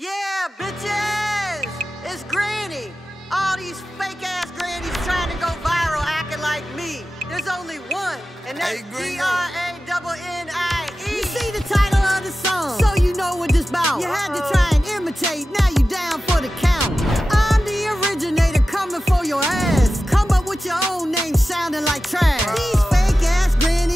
Yeah, bitches! It's Granny. All these fake ass grannies trying to go viral acting like me. There's only one, and that's Hey, G R A double N I E. You see the title of the song, so you know what this about. You had to uh-huh. try and imitate, now you down for the count. I'm the originator coming for your ass. Come up with your own name sounding like trash.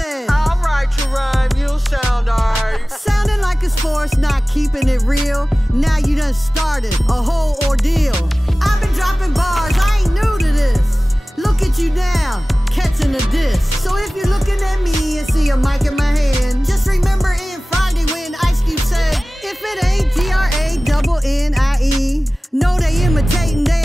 Said. I'll write your rhyme, you'll sound alright. Sounding like it's forced, not keeping it real. Now you done started a whole ordeal. I've been dropping bars, I ain't new to this. Look at you now, catching a diss. So if you're looking at me and see a mic in my hand, just remember in Friday when Ice Cube said, if it ain't G R A double N I E, no they imitating, they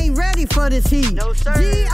ain't ready for this heat. No, sir. G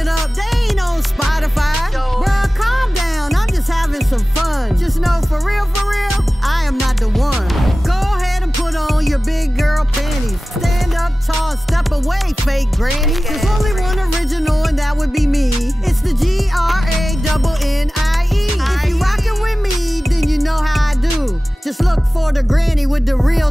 it up. They ain't on Spotify. Yo. Bruh, calm down. I'm just having some fun. Just know for real, for real, I am not the one. Go ahead and put on your big girl panties. Stand up tall, step away, fake granny. There's only one original, and that would be me. It's the G R A double N I E. If you I-E. rockin' with me, then you know how I do. Just look for the granny with the real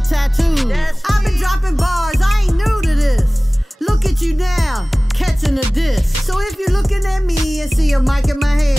tattoos. That's I've been dropping bars, I ain't new to this. Look at you now, catching a diss. And see a mic in my hand,